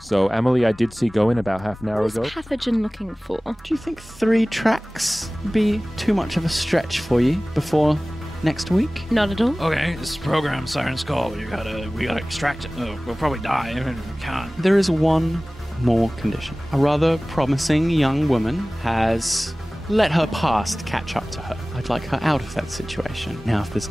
So, Emily, I did see go in about half an hour What is ago. Pathogen looking for? Do you think three tracks be too much of a stretch for you before next week? Not at all. Okay, this program Siren's Call. You gotta, we gotta extract it. Oh, we'll probably die if we can't. There is one more condition. A rather promising young woman has let her past catch up to her. I'd like her out of that situation. Now, if there's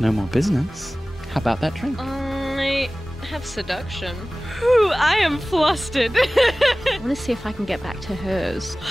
no more business, how about that drink? I have seduction. Whew, I am flustered. I want to see if I can get back to hers.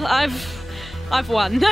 I've, I've won.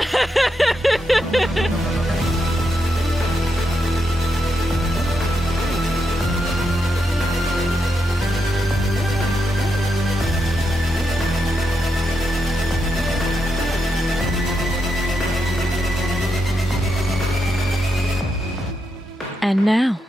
and now.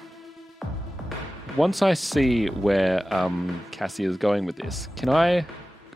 Once I see where um, Cassie is going with this, can I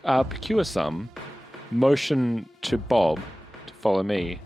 uh, procure some, motion to Bob to follow me,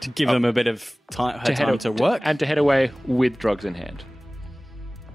To give them a bit of time, her to time head to work? and to head away with drugs in hand?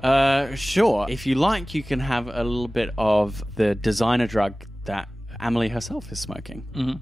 Uh, sure. If you like, you can have a little bit of the designer drug that Emily herself is smoking.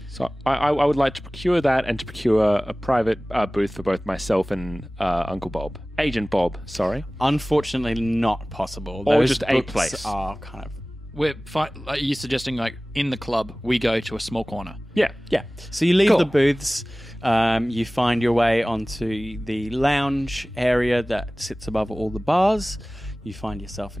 So I, I I would like to procure that and to procure a private uh, booth for both myself and uh, Uncle Bob, Agent Bob. Sorry. Unfortunately, not possible. Or Those just a books place. are kind of We're fi- are you suggesting like in the club we go to a small corner? Yeah. Yeah. So you leave Cool. the booths, um, you find your way onto the lounge area that sits above all the bars. You find yourself a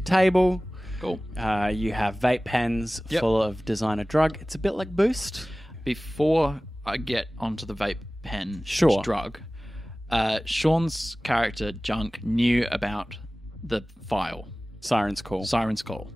table. Cool. Uh, you have vape pens Yep. full of designer drug. It's a bit like Boost. Before I get onto the vape pen Sure. drug, uh, Sean's character Junk knew about the file Siren's Call. Siren's Call.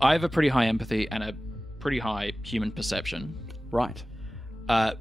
I have a pretty high empathy and a pretty high human perception. right. Uh,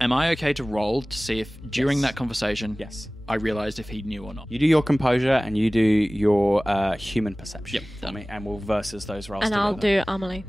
am I okay to roll to see if during Yes. that conversation Yes. I realized if he knew or not? You do your composure and you do your uh, human perception Yep, for done. me, and we'll versus those rolls And I'll do Amelie.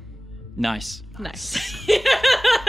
Nice. Nice.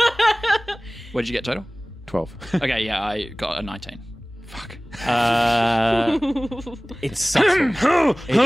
What did you get total? Twelve. Okay, yeah, I got a 19. Fuck. Uh, it's subtle. it,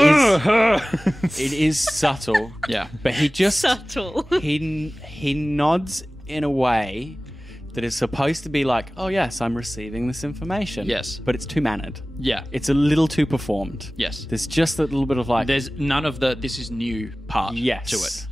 is, it is subtle, Yeah. but he just Subtle. he he nods in a way that is supposed to be like, oh yes, I'm receiving this information. Yes. but it's too mannered. Yeah. It's a little too performed. Yes. There's just a little bit of like, There's none of the this is new part yes to it.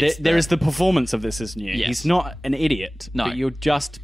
There, the- is the performance of this is new. Yes. He's not an idiot, No. but you're just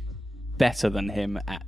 better than him at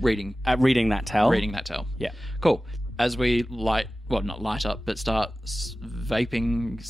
Reading at reading that tale. reading that tell. Yeah. Cool. As we light well, not light up, but start vaping,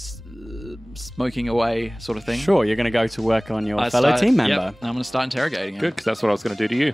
smoking away, sort of thing. Sure, you're going to go to work on your I fellow start- team yep, member. I'm going to start interrogating him. Good, because that's what I was going to do to you.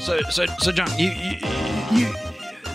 So, so, so, John, you, you, you, thi-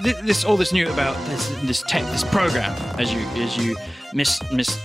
this, all this new about this, this tech, this program, as you, as you miss, miss,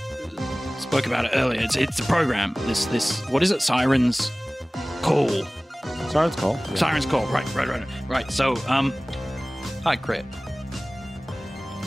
spoke about it earlier. It's, it's a program. This, this, what is it? Sirens call. Siren's call. Yeah. Sirens call. Right, right, right, right. So, um, hi, crit.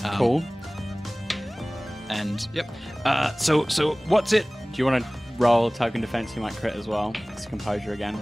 Um, Cool. And yep. Uh, so, so, what's it? Do you want to roll token defense? You might crit as well. It's composure again.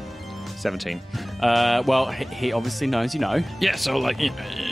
17. Uh, well, he, he obviously knows you know. Yeah. So, like, you,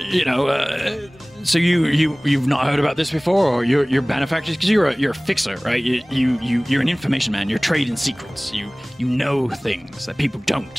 you know, uh, so you, you, you've not heard about this before, or you're, you're benefactors because you're a, you're a fixer, right? You, you, you, you're an information man. You're trading secrets. You, you know things that people don't.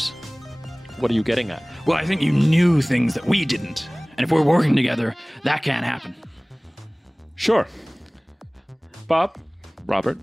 What are you getting at? Well, I think you knew things that we didn't, and if we're working together, that can't happen. Sure. Bob, Robert,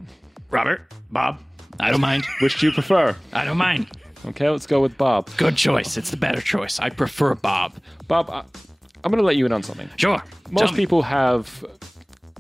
Robert, Bob, I don't mind. which do you prefer? I don't mind. Okay, let's go with Bob. Good choice. It's the better choice. I prefer Bob. Bob, I, I'm going to let you in on something. Sure. Most Tell me. people have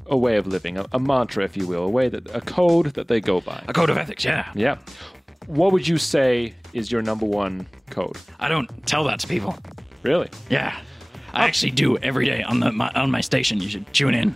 a way of living, a, a mantra, if you will, a way that a code that they go by. A code of ethics, yeah. Yeah. What would you say is your number one code? I don't tell that to people. Really? Yeah. I actually do every day on the my, on my station. You should tune in.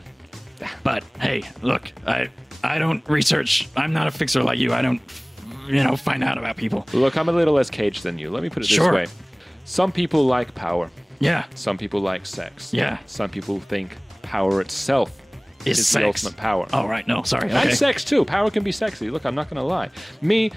But hey, look, I I don't research. I'm not a fixer like you. I don't you know find out about people. Look, I'm a little less caged than you. Let me put it Sure. this way. Some people like power. Yeah. Some people like sex. Yeah. Some people think power itself Is is the ultimate power. Oh right, no, sorry. And Okay. sex too. Power can be sexy. Look, I'm not going to lie. Me,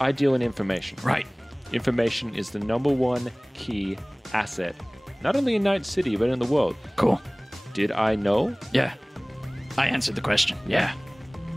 I deal in information. Right. Information is the number one key asset, not only in Night City, but in the world. Cool. Did I know? Yeah. I answered the question. Yeah.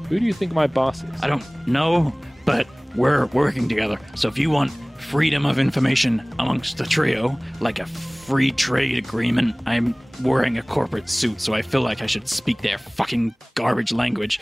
Who do you think my boss is? I don't know, but we're working together. So if you want freedom of information amongst the trio, like a free trade agreement, I'm wearing a corporate suit, so I feel like I should speak their fucking garbage language.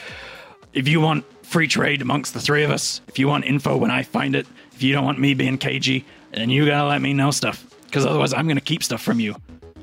If you want free trade amongst the three of us, if you want info when I find it, if you don't want me being cagey, then you gotta let me know stuff. Because otherwise, I'm gonna keep stuff from you.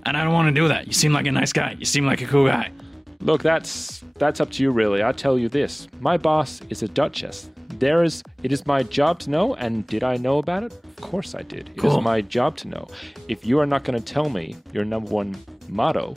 And I don't wanna do that. You seem like a nice guy. You seem like a cool guy. Look, that's that's up to you really. I tell you this. My boss is a duchess. There is it is my job to know and did I know about it? Of course I did. It Cool. is my job to know. If you are not going to tell me your number one motto,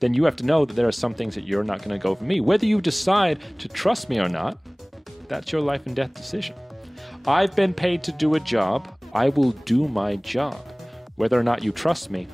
then you have to know that there are some things that you're not going to go for me. Whether you decide to trust me or not, that's your life and death decision. I've been paid to do a job. I will do my job. Whether or not you trust me,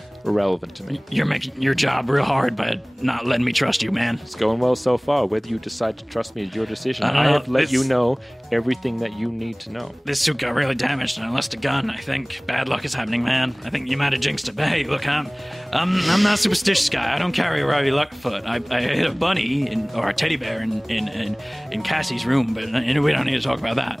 irrelevant to me. You're making your job real hard by not letting me trust you, man. It's going well so far. Whether you decide to trust me is your decision. I don't I, know. have let It's- you know everything that you need to know. This suit got really damaged, and I lost a gun. I think bad luck is happening, man. I think you might have jinxed it. But hey, look, I'm, I'm, I'm not a superstitious guy. I don't carry a Ravi Luckfoot. I, I hit a bunny in, or a teddy bear in, in, in, in Cassie's room, but uh, we don't need to talk about that.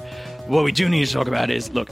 What we do need to talk about is, look,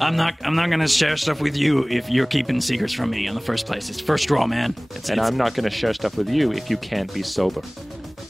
I'm not, I'm not gonna share stuff with you if you're keeping secrets from me in the first place. It's first draw, man. It's, And it's- I'm not going to share stuff with you if you can't be sober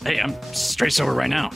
hey, I'm straight sober right now.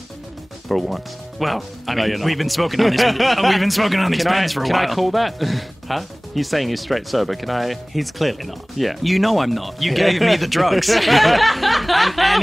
for once. Well, I No, mean, we've been smoking on these, uh, we've been smoking on these Can I, for a can while. Can I call that? Huh? He's saying he's straight sober. Can I? He's clearly not. Yeah. You know I'm not. You gave me the drugs. and,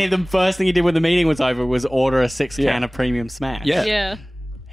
and the first thing he did when the meeting was over was order a six Yeah. can of premium smash. Yeah. Yeah.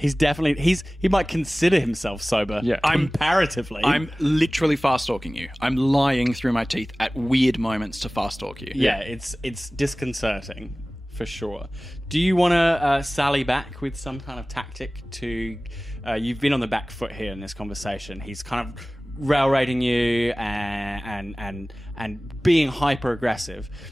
He's definitely he's he might consider himself sober. Yeah. I'm- comparatively. I'm literally fast talking you. I'm lying through my teeth at weird moments to fast talk you. yeah, it's it's disconcerting for sure. Do you want to uh, sally back with some kind of tactic to? Uh, you've been on the back foot here in this conversation. He's kind of railroading you and and and, and being hyper aggressive.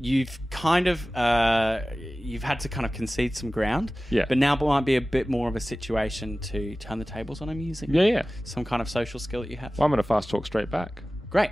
You've kind of uh, you've had to kind of concede some ground. Yeah. But now might be a bit more of a situation to turn the tables on him using. Yeah, yeah. Some kind of social skill that you have. Well, I'm going to fast talk straight back. Great.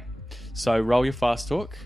So roll your fast talk.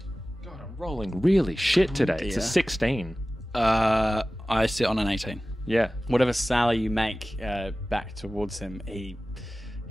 God, I'm rolling really shit today. It's a 16. Uh, I sit on an 18. Yeah. whatever sally you make uh, back towards him, he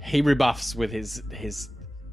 he rebuffs with his his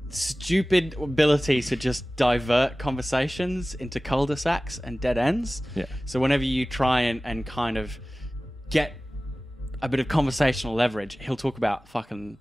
stupid ability to just divert conversations into cul-de-sacs and dead ends. Yeah. So whenever you try and, and kind of get a bit of conversational leverage, he'll talk about fucking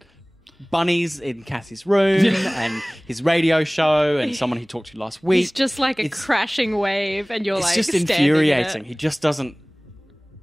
bunnies in Cassie's room and his radio show and someone he talked to last week. He's just like a It's- crashing wave, and you're it's like It's just infuriating. it. He just doesn't.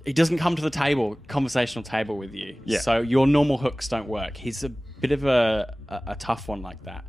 He doesn't come to the table, conversational table with you. Yeah. So your normal hooks don't work. He's a bit of a, a, a tough one like that.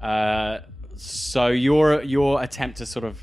Uh, so your your attempt to sort of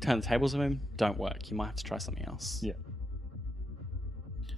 turn the tables on him don't work. You might have to try something else. Yeah.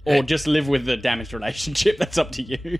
Or just live with the damaged relationship. That's up to you.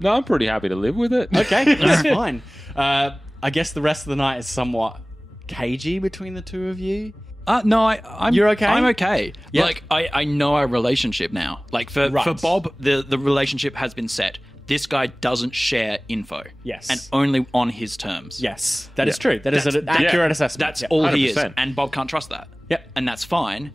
No, I'm pretty happy to live with it. Okay, that's fine. Uh, I guess the rest of the night is somewhat cagey between the two of you. Uh, no, I, I'm. You're okay? I'm okay. Yeah. Like I, I know our relationship now. Like for Right. for Bob, the the relationship has been set. This guy doesn't share info. Yes. and only on his terms. Yes, that is Yeah. true. That is an That's- accurate yeah. assessment. That's Yeah. all he is, 100%. and Bob can't trust that. Yep. and that's fine.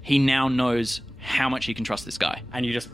He now knows how much he can trust this guy, And you just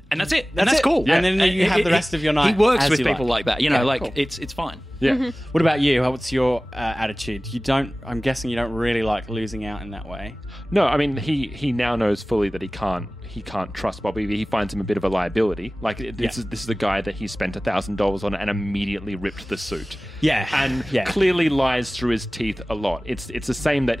and that's it. That's and that's it. cool. And then you have the rest of your night He works as with you people like. like that. You know, Yeah, like cool. it's it's fine. Yeah. What about you? What's your uh, attitude? You don't. I'm guessing you don't really like losing out in that way. No, I mean he he now knows fully that he can't he can't trust Bobby. He finds him a bit of a liability. Like this Yeah. is this is the guy that he spent a thousand dollars on and immediately ripped the suit. Yeah, and yeah. clearly lies through his teeth a lot. It's it's the same that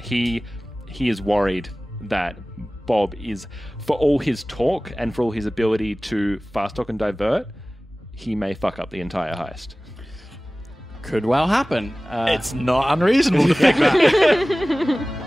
he he is worried that Bob is for all his talk and for all his ability to fast talk and divert, he may fuck up the entire heist. Could well happen. Uh, It's not unreasonable to think that.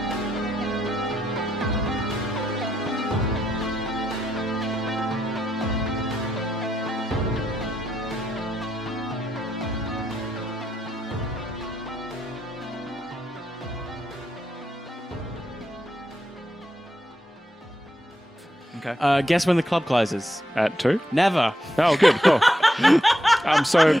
Okay. uh, guess when the club closes? At two? Never. Oh, good. Cool. um, so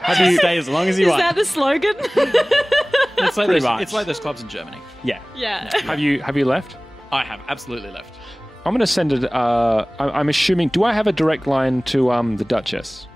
Have you stay as long as you want. Is want? that the slogan? it's like pretty those, much. it's like those clubs in Germany. yeah. yeah. have you have you left? I have absolutely left. I'm going to send it. Uh, I- I'm assuming. Do I have a direct line to um, the Duchess?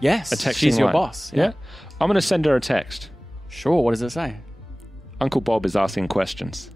Yes. A texting She's your line? boss. Yeah. I'm going to send her a text. Sure. What does it say? Uncle Bob is asking questions.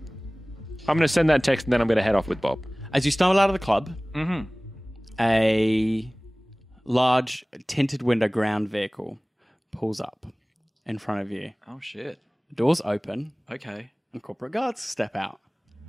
I'm going to send that text and then I'm going to head off with Bob. As you stumble out of the club, a large tinted window ground vehicle pulls up in front of you. Oh shit. The doors open, Okay. and corporate guards step out.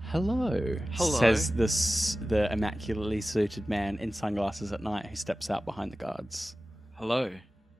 Hello, Hello. says this the immaculately suited man in sunglasses at night who steps out behind the guards. Hello.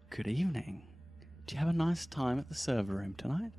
Good evening. Do you have a nice time at the server room tonight?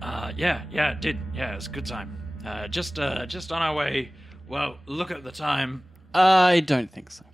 Uh, yeah, yeah, it did. Yeah, it was a good time. Uh, just, uh, just on our way. Well, look at the time. I don't think so.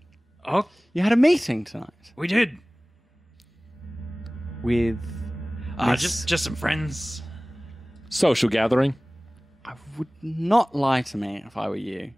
Oh, You had a meeting tonight we did. with. Uh, Miss- just, just some friends. Social gathering. I would not lie to me if I were you.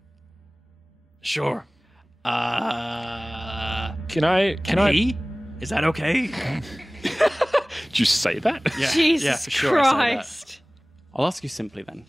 Sure. Uh, Can I? Can I? he? Is that okay? Did you say that? Yeah, Jesus yeah, for sure I say that. Christ. I'll ask you simply then.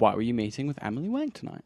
Why were you meeting with Emily Wang tonight?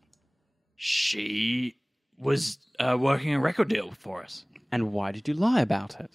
She was uh, working a record deal for us And why did you lie about it?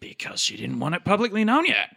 because she didn't want it publicly known yet.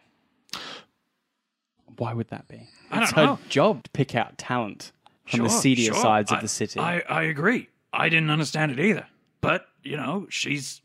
Why would that be? I it's don't her know. job to pick out talent from the Sure, seedier sure. sides I- of the city. I, I agree. I didn't understand it either. But, you know, she's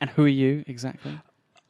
and who are you exactly?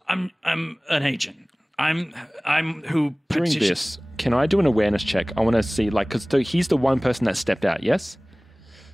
I'm I'm an agent. I'm I'm who During petition- this, can I do an awareness check? I want to see, like, because he's the one person that stepped out. Yes.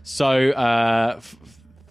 So, uh, f-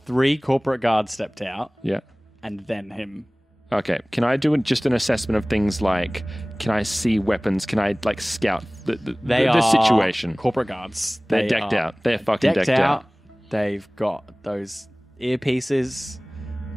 three corporate guards stepped out, Yeah. and then him. Okay. Can I do just an assessment of things like, can I see weapons? Can I like scout the the, They the, are the situation? Corporate guards. They're They decked out. They're fucking decked, decked, out. They've got those earpieces.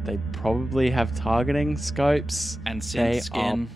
They probably have targeting scopes. and They skin. are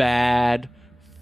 bad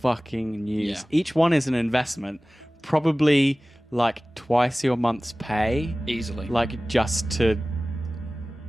fucking news. Yeah. Each one is an investment, probably like twice your month's pay, easily. like just to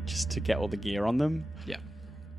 just to get all the gear on them. yeah.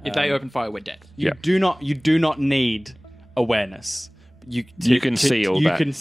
If they um, open fire, we're dead. You Yeah. do not you do not need awareness. You You can see all you that. Can,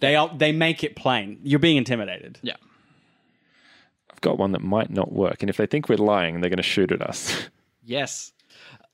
they are they make it plain. You're being intimidated. Yeah. I've got one that might not work, and if they think we're lying, they're going to shoot at us. Yes.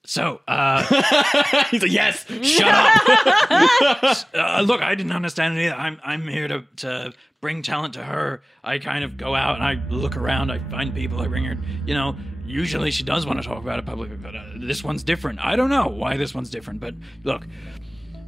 So, uh, he's like, yes, shut up. uh, look, I didn't understand it either. I'm, I'm here to, to bring talent to her. I kind of go out and I look around. I find people. I bring her. You know, usually she does want to talk about it publicly, but uh, this one's different. I don't know why this one's different, but look,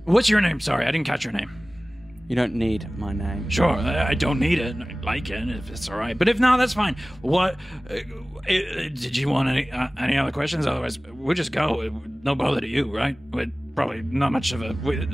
what's your name? Sorry, I didn't catch your name. You don't need my name. Sure, I don't need it. I like it if it's all right. But if not, that's fine. What? Uh, uh, did you want any uh, any other questions? Otherwise, we'll just go. No bother to you, right? We're probably not much of a we,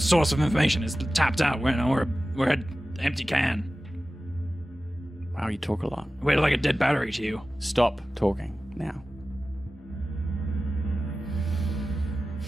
source of information. is tapped out. We're we're we're an empty can. Wow, you talk a lot. We're like a dead battery to you. Stop talking now.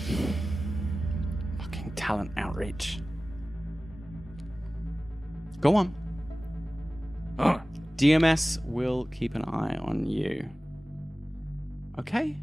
Fucking talent outreach. Go on. Oh, DMS will keep an eye on you. Okay?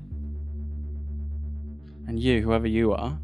And you, whoever you are.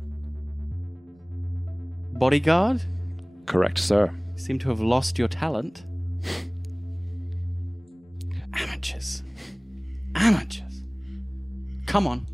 Bodyguard? Correct, sir. seem to have lost your talent. Amateurs. Amateurs. Come on.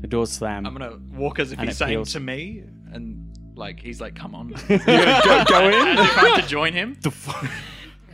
The doors slam. I'm gonna walk as if And he's saying feels- to me, and like he's like, "Come on." go, go as if I have to join him. the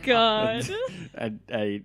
God. a, a,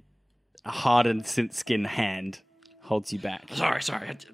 a hardened synth skin hand holds you back. sorry, sorry. It,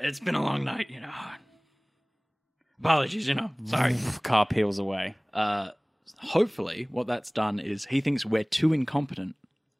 it's been a long night, you know. Apologies, you know. Sorry. Car peels away. Uh, hopefully, what that's done is he thinks we're too incompetent,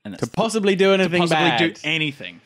and To possibly do anything possibly bad. do anything.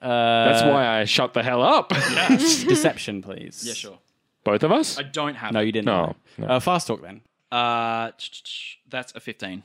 uh, That's why I shut the hell up. Deception, please. Yeah, sure. Both of us? I don't have. No, it. you didn't. No, no. Uh, fast talk then. Uh, that's a 15.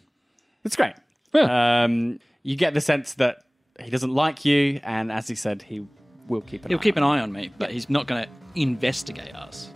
That's great. Yeah. Um, you get the sense that he doesn't like you, and as he said, he will keep an He'll eye keep on an eye on me, but he's not going to investigate us.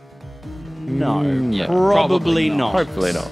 No, Yeah, probably, probably not. not. Hopefully not.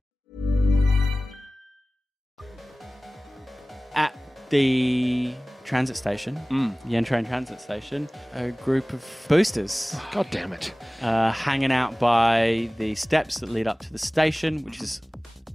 The transit station, Mm. the N-Train transit station, a group of boosters God damn it. uh, hanging out by the steps that lead up to the station, which is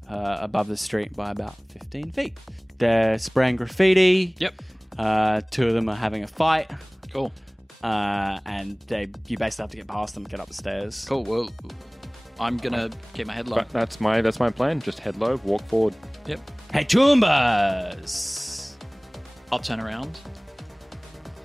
uh, above the street by about 15 feet. They're spraying graffiti. Yep. Uh, two of them are having a fight. Cool. Uh, and they you basically have to get past them, to get up the stairs. Cool. Well, I'm gonna keep my head low. But that's my that's my plan. Just head low, walk forward. Yep. Hey, Choombas! I'll turn around.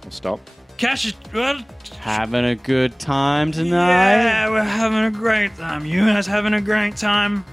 I'll stop. Cash is. What? Having a good time tonight? Yeah, we're having a great time. You guys having a great time?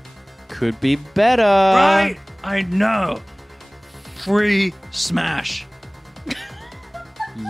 Could be better. right? I know. Free smash.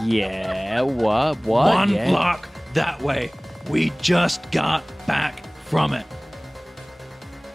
Yeah, what? What? One yeah. block that way. We just got back from it.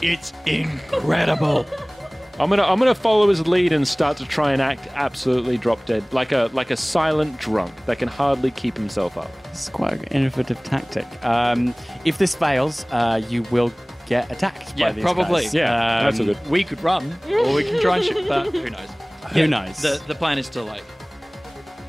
It's incredible. I'm gonna I'm gonna follow his lead and start to try and act absolutely drop dead, like a like a silent drunk that can hardly keep himself up. It's quite an innovative tactic. Um, if this fails, uh, you will get attacked Yeah, by these probably. guys. Yeah, Um, that's a good. We could run, or we can try and shoot, but who knows? Who knows? The the plan is to like,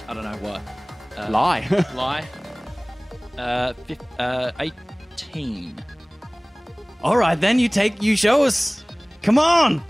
I don't know what. Uh, Lie. Lie. Uh, fif- uh, eighteen. All right, then you take, you show us. Come on.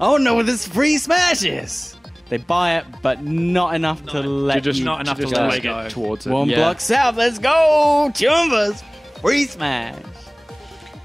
I want to know what this free smash is. They buy it, but not enough to let You just you not enough to just let gotta it go. get towards it. One Yeah. block south. Let's go, Choombas. Free smash.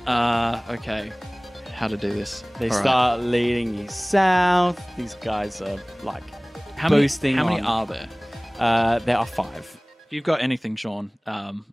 Uh, okay. How to do this? They All right. start leading you south. These guys are like How many, boosting. How many on- are there? Uh, there are five. If you've got anything, Sean. Um,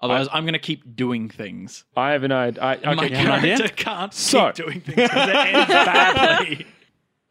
otherwise, I'm going to keep doing things. I have an idea. I, okay, My can I- idea? character can't So- keep doing things because it ends badly.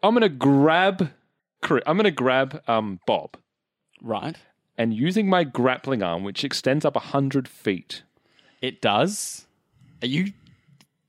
I'm gonna grab. I'm gonna grab um, Bob Right. and using my grappling arm, which extends up hundred feet. It does. Are you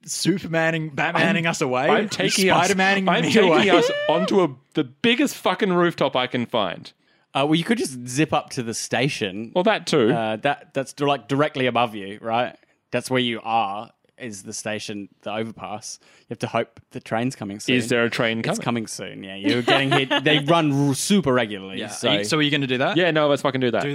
Supermaning, Batmaning us away? I'm taking us. Spider-Maning I'm me taking away? us onto a the biggest fucking rooftop I can find. Uh, well, you could just zip up to the station. Well, that too. Uh, that that's like directly above you, right? That's where you are. Is the station the overpass? You have to hope the train's coming soon. Is there a train coming? It's coming soon. Yeah, you're getting hit. They run r- super regularly. Yeah. So, Are you- so are you going to do that? Yeah, no, let's fucking do that. Do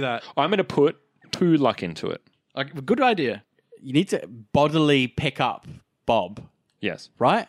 that. I'm gonna put two luck into it. Like, good idea. you need to bodily pick up Bob, Yes, right?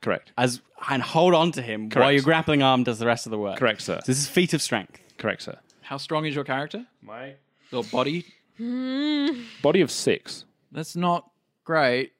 correct, As and hold on to him while Correct. your grappling arm does the rest of the work. correct, sir. So this is feat of strength. Correct, sir. How strong is your character? My Your body? body of six. That's not great.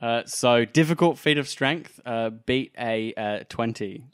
Uh, so difficult feat of strength. Uh, beat a uh, twenty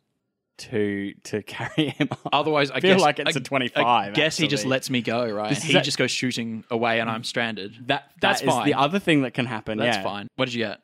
to to carry him. Up. Otherwise, I feel guess, like it's I- a 25, I guess he just actually. lets me go, right? This is he a- just goes shooting away, and I'm stranded. That That's that is fine. the other thing that can happen. That's yeah. fine. What did you get?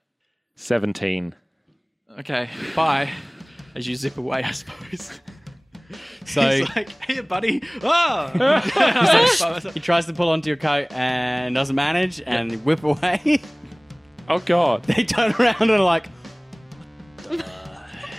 Seventeen. Okay, bye. As you zip away, I suppose. So He's like, "Hey, buddy." Ah! he tries to pull onto your coat and doesn't manage, and whip away. Oh God. they turn around and are like,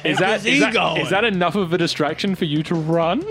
Is that, he is, that, that enough of a distraction for you to run?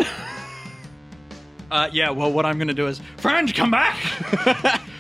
uh, yeah. Well, what I'm going to do is, friend, come back.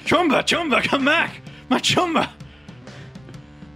Choomba, Choomba, come back. My Choomba.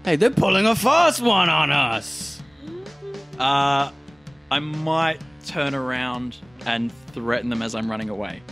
"Hey, they're pulling a fast one on us." Uh, I might turn around and threaten them as I'm running away.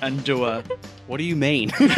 And do a What do you mean? Stay away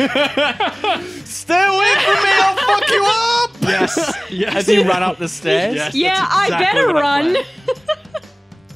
from me! I'll fuck you up. yes, yes. As you run up the stairs. Yes, Yeah, that's I better what I run. planned.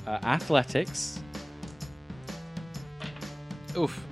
Uh, athletics. Oof.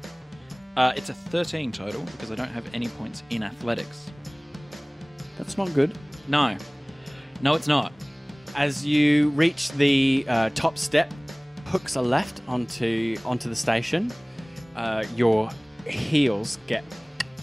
Uh, it's a 13 total because I don't have any points in athletics. That's not good. No, no, it's not. As you reach the uh, top step, hooks a left onto onto the station. Uh, your heels get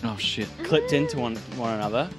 Oh shit. clipped into one one another,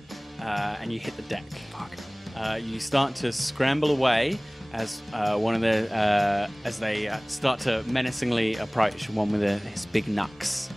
uh, and you hit the deck. Fuck. Uh, you start to scramble away as uh, one of the uh, as they uh, start to menacingly approach one with a, his big knucks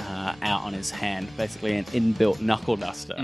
uh, out on his hand, basically an inbuilt knuckle duster,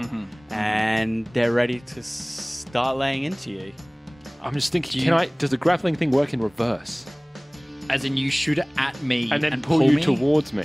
and they're ready to start laying into you. I'm just thinking, Do can you- I? Does the grappling thing work in reverse As in, you shoot it at me and then pull, you me? towards me?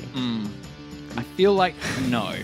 I feel like no.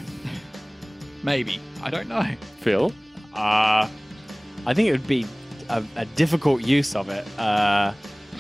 Maybe I don't know. Phil, Uh, I think it would be a, a difficult use of it. Uh, uh,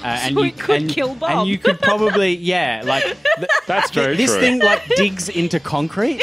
Uh, and So you it could and, kill Bob. And you could probably, yeah, like th- that's very this true. thing like digs into concrete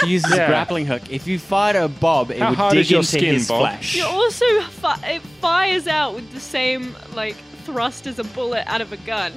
to use as Yeah. a grappling hook. If you fired a bob, it How would dig your into skin, his Bob? flesh. It also fi- it fires out with the same like thrust as a bullet out of a gun.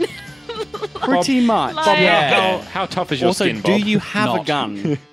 Pretty much. Like- Bob, yeah. how, how tough is your also, skin, do you have a gun?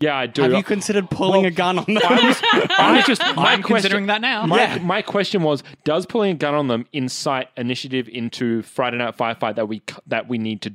Yeah, I do. have you considered pulling Well, a gun on them? I was just my I'm question, considering that now. My, Yeah. my question was: Does pulling a gun on them incite initiative into Friday Night Firefight that we that we need to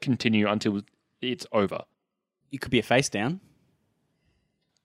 continue until it's over? It could be a face down.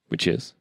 Which is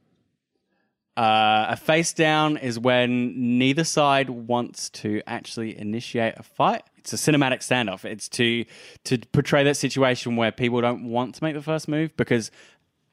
Uh, a face down is when neither side wants to actually initiate a fight. It's a cinematic standoff. It's to to portray that situation where people don't want to make the first move because,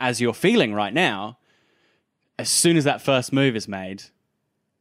as you're feeling right now, as soon as that first move is made,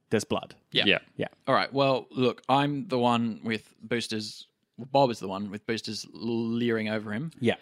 there's blood. Yeah. yeah. Yeah. All right. Well, look, I'm the one with boosters. Bob is the one with boosters leering over him Yeah.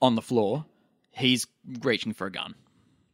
on the floor. He's reaching for a gun,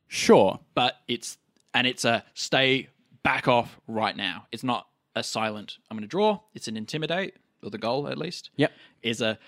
Sure. but it's and it's a stay back off right now. It's not a silent. I'm going to draw. It's an intimidate, or the goal at least. Yep. Is a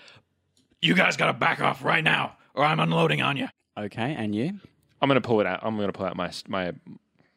you guys got to back off right now, or I'm unloading on you. Okay. And you? I'm gonna pull it out. I'm gonna pull out my my.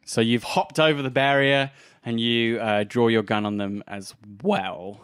So you've hopped over the barrier and you uh, draw your gun on them as well.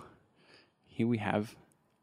Here we have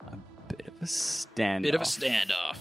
a bit of a standoff. Bit of a standoff.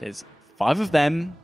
There's five of them,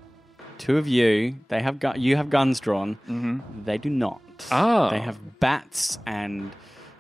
two of you, they have gu- you have guns drawn. Mm-hmm. They do not. Ah. They have bats and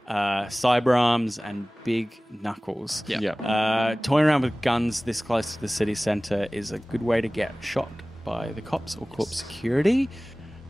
uh, cyber arms and big knuckles. Yeah. Yeah. Uh, toying around with guns this close to the city center is a good way to get shot by the cops or corp security.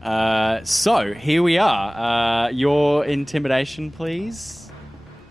Uh, so here we are. Uh, your intimidation, please.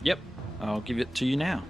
Yep. I'll give it to you now.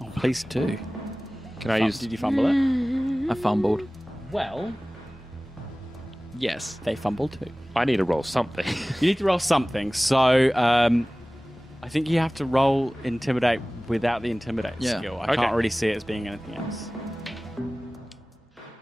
Oh, please do. Can I Fum- use? Did you fumble it? I fumbled. Well, Yes. they fumbled too. I need to roll something. You need to roll something. So um, I think you have to roll intimidate without the intimidate Yeah. skill. I Okay. can't really see it as being anything else.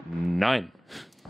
Nine.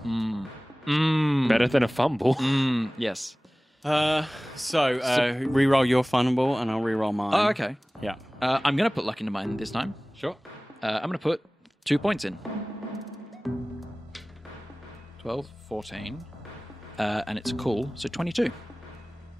Mm. Better than a fumble. Mm, yes. Uh, so uh, re-roll your fumble, and I'll re-roll mine. Oh, okay. Yeah. Uh, I'm going to put luck into mine this time. Sure. Uh, I'm going to put two points in 12, 14. Uh, and it's a cool, so 22.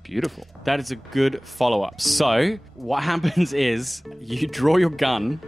Beautiful. That is a good follow-up. So what happens is you draw your gun.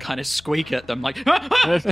Kind of squeak at them like, they, they,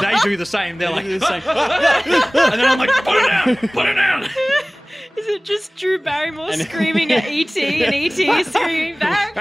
they do the same. They're like, the same. and then I'm like, put it down, put it down. Is it just Drew Barrymore screaming at ET and ET is screaming back?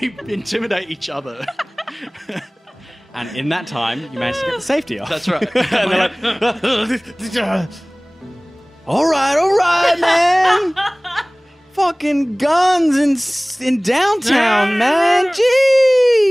we intimidate each other. And in that time, you managed to get the safety off. That's right. and they're like, all right, all right, man. Fucking guns in in downtown, man.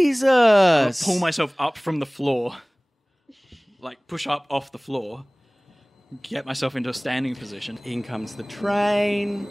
Jesus. pull myself up from the floor, like push up off the floor, get myself into a standing position. In comes the train.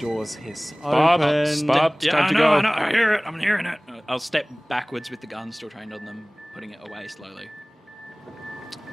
Doors hiss Bob, open. Bob, it's Yeah, time I to know, go. I know, I hear it. I'm hearing it. I'll step backwards with the gun still trained on them, putting it away slowly.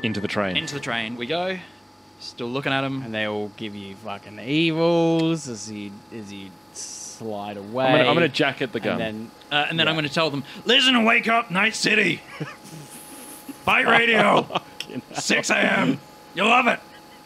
Into the train. Into the train we go. Still looking at them. And they all give you fucking evils as you as you slide away. I'm gonna, I'm gonna jacket the gun. And then Uh, and then I'm going to tell them, listen and wake up, Night City. Bite radio. 6 a.m. You love it.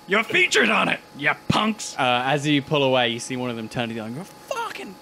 You're featured on it, you punks. uh, as you pull away, you see one of them turn to you and go, "Fucking!"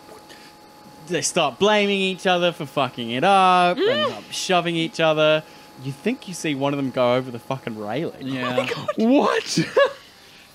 They start blaming each other for fucking it up and um, shoving each other. You think you see one of them go over the fucking railing. Yeah. what?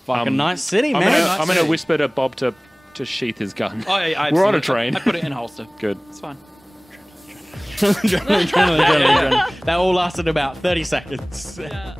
Fucking Um, Night City, I'm man. gonna, I'm gonna whisper to Bob to to sheath his gun. Oh, yeah, I We're on a train. I put it in holster. Good. It's fine. Adrenaline, adrenaline, adrenaline, adrenaline. That all lasted about 30 seconds. Yeah.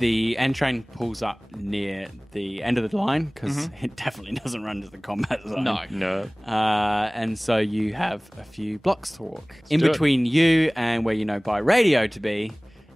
The end train pulls up near the end of the line because it definitely doesn't run to the combat zone. No. No. Uh, and so you have a few blocks to walk. In do it. between you and where you know by radio to be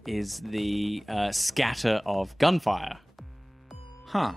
is the uh, scatter of gunfire. Huh.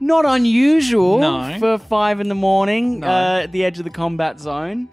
Not unusual No. for five in the morning No. uh, at the edge of the combat zone.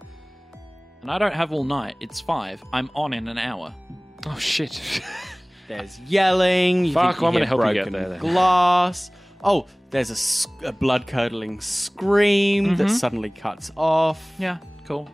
And I don't have all night. It's five. I'm on in an hour. Oh shit. There's yelling. You Fuck, think you I'm gonna hear help you get broken there then. Glass. Oh, there's a blood curdling scream that Mm-hmm. suddenly cuts off. Yeah, cool.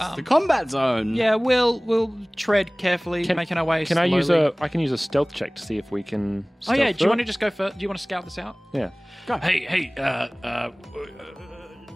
It's the combat zone. Yeah, we'll we'll tread carefully, Can- making our way. Can I use a? I can use a stealth check to see if we can. Oh yeah, do through you want to just go first? Do you want to scout this out? Yeah. Go. Hey, hey, uh, uh, uh,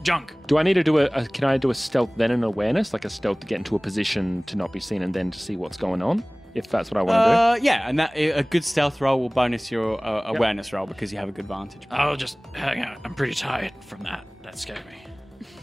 junk. Do I need to do a, a? Can I do a stealth then an awareness, like a stealth to get into a position to not be seen and then to see what's going on? If that's what I want to do. Uh, yeah, and that a good stealth roll will bonus your uh, awareness roll because you have a good vantage. I'll just hang out. I'm pretty tired from that. That scared me. do.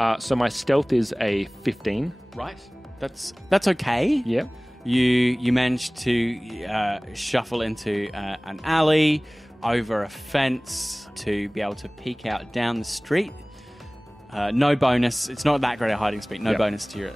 Uh, so my stealth is a 15. Right. That's that's okay. Yep. You you managed to uh, shuffle into uh, an alley, over a fence to be able to peek out down the street. Uh, no bonus. It's not that great a hiding speed. No Yep. bonus to your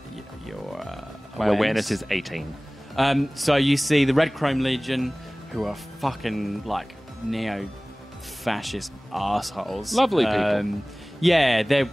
your. Uh, My awareness is 18. Um, so you see the Red Chrome Legion, who are fucking like neo-fascist assholes. Lovely people. Um, yeah, they're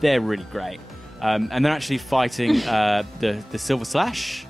they're really great, um, and they're actually fighting uh, the the Silver Slash,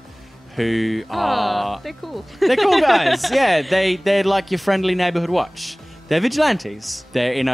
who are Oh, they're cool. they're cool guys. yeah, they they're like your friendly neighborhood watch. They're vigilantes. They're in a,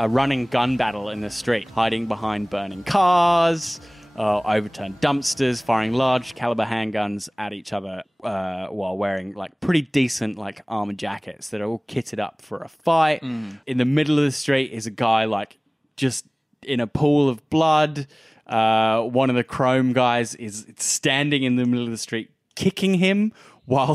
a, a running gun battle in the street, hiding behind burning cars, uh, overturned dumpsters, firing large caliber handguns at each other uh, while wearing like pretty decent like armor jackets that are all kitted up for a fight. In the middle of the street is a guy like just in a pool of blood. Uh, one of the chrome guys is standing in the middle of the street, kicking him while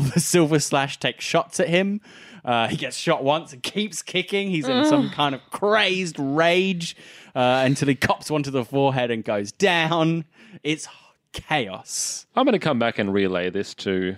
the silver slash takes shots at him. Uh, he gets shot once and keeps kicking. He's in some kind of crazed rage uh, until he cops one to the forehead and goes down. It's chaos. I'm going to come back and relay this to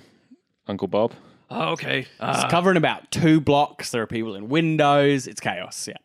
Uncle Bob. Oh, okay. It's Uh, covering about two blocks. There are people in windows. It's chaos. Yeah.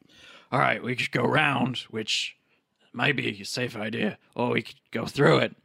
all right, we could go round, which might be a safe idea, or we could go through it.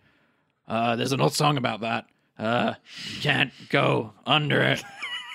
Uh, there's an old song about that. Uh, can't go under it,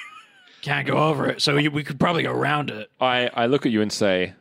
can't go over it. So we could probably go around it. I, I look at you and say,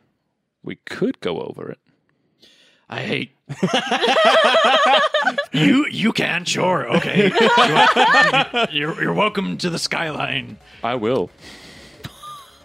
we could go over it. I hate you. You can sure. Okay, you're, you're welcome to the skyline. I will.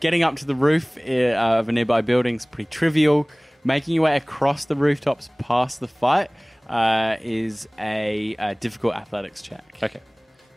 Getting up to the roof uh, of a nearby building is pretty trivial. Making your way across the rooftops past the fight uh, is a, uh difficult athletics check. Okay.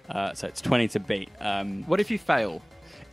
Uh, so it's 20 to beat. Um, What if you fail?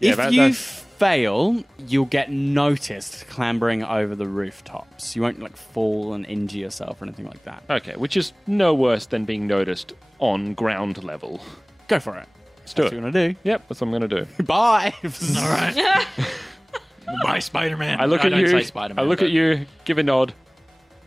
Yeah, if that- you fail, you'll get noticed clambering over the rooftops. You won't like fall and injure yourself or anything like that. Okay, which is no worse than being noticed on ground level. Go for it. Let's do That's it. what you're gonna do. Yep, that's what I'm going to do. Bye. All right. Bye, Spider Man. I look I at don't you. say Spider-Man, I look but- at you, give a nod,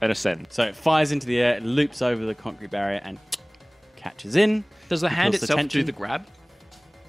and ascend. So it fires into the air, it loops over the concrete barrier, and catches in. Does the hand Feels the itself do tension. the grab?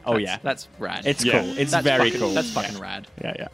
Oh That's- yeah, that's rad. it's Yeah. cool. It's That's very fucking- cool. That's Yeah. fucking rad. Yeah, yeah.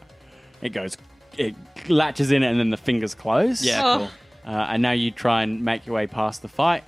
It goes, it latches in, and then the fingers close. Yeah, Oh. cool. Uh, and now you try and make your way past the fight.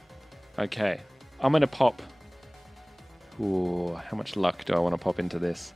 Okay, I'm going to pop. Ooh, how much luck do I want to pop into this?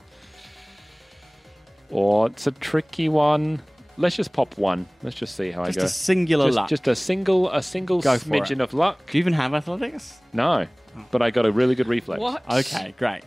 Oh, it's a tricky one. Let's just pop one. Let's just see how Just I go. Just a singular just, luck. just a single, a single Go for smidgen it. of luck. Do you even have athletics? No, but I got a really good reflex. What? Okay, great.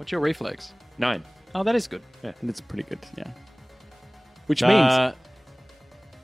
What's your reflex? Nine. Oh, that is good. Yeah. And it's pretty good. Yeah. which means Uh,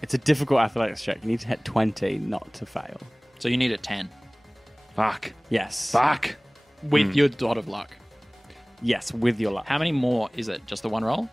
it's a difficult athletics check. You need to hit 20 not to fail. So you need a 10 fuck, Yes. fuck. with your dot of luck. Yes, with your luck. How many more is it? Just the one roll?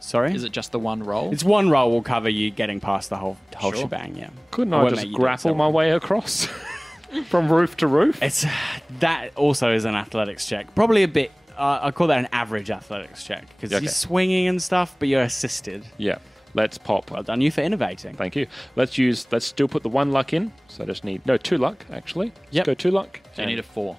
Sorry? Is it just the one roll? It's one roll will cover you getting past the whole whole Sure. shebang, yeah. Couldn't I I won't just you do it grapple my way across from roof to roof? It's that also is an athletics check. Probably a bit uh, I call that an average athletics check because Okay. you're swinging and stuff, but you're assisted. Yeah, let's pop. Well done you for innovating. Thank you. Let's use. Let's still put the one luck in. So I just need no two luck actually. Let's Yep. go two luck. so you need a 4.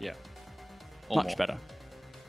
yeah. Or Much more. better.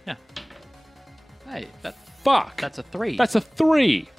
Yeah. Hey, that, Fuck. that's a 3. That's a three.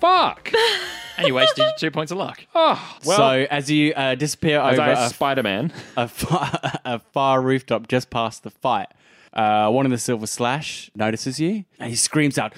Fuck. and you wasted your two points of luck. oh well. so as you uh, disappear as over I a, Spider Man. a, far, a far rooftop just past the fight, uh, one of the Silver Slash notices you and he screams out,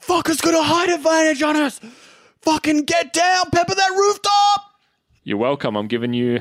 "Fucker's got a height advantage on us! Fucking get down, pepper that rooftop!" You're welcome. I'm giving you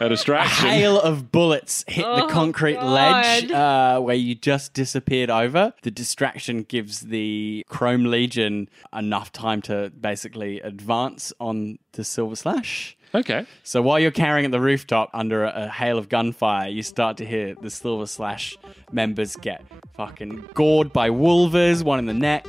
a distraction. A hail of bullets hit the Oh, concrete God. ledge uh, where you just disappeared over. The distraction gives the Chrome Legion enough time to basically advance on the Silver Slash. Okay. So while you're carrying at the rooftop under a, a hail of gunfire, you start to hear the Silver Slash members get fucking gored by wolvers, one in the neck.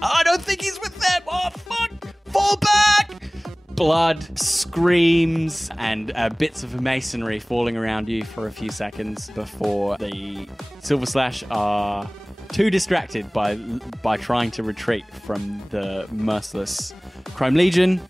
I don't think he's with them. Oh fuck! Fall back! Blood, screams, and uh, bits of masonry falling around you for a few seconds before the Silver Slash are too distracted by by trying to retreat from the merciless Chrome Legion.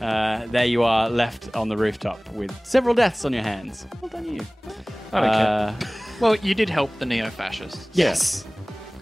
Uh, there you are, left on the rooftop with several deaths on your hands. Well done, you. I don't care. Uh, Well, you did help the neo fascists. yes.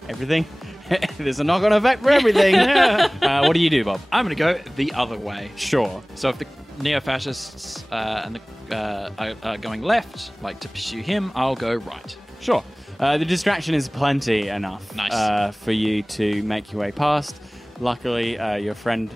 Everything. There's a knock-on effect for everything. uh, what do you do, Bob? I'm going to go the other way. Sure. So if the neo fascists uh, and the, uh, are, are going left, like to pursue him, I'll go right. Sure. Uh, the distraction is plenty enough Nice. uh, for you to make your way past. Luckily, uh, your friend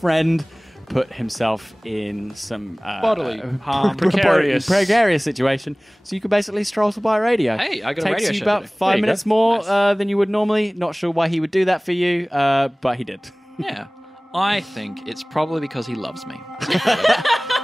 friend put himself in some uh, Bodily uh, harm. Precarious. precarious situation. So you could basically stroll to buy a radio. Hey, I got a Takes radio you show about to do. five you minutes go. more Nice. uh, than you would normally. Not sure why he would do that for you, uh, but he did. Yeah. I think it's probably because he loves me.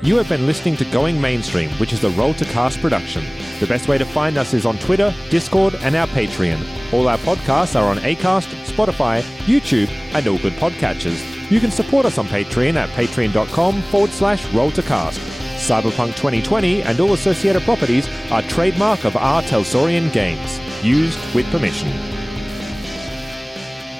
You have been listening to Going Mainstream, which is a Roll to Cast production. The best way to find us is on Twitter, Discord, and our Patreon. All our podcasts are on Acast, Spotify, YouTube, and all good podcatchers. You can support us on Patreon at patreon.com forward slash roll to cast. Cyberpunk 2020 and all associated properties are trademark of R. Talsorian Games. Used with permission.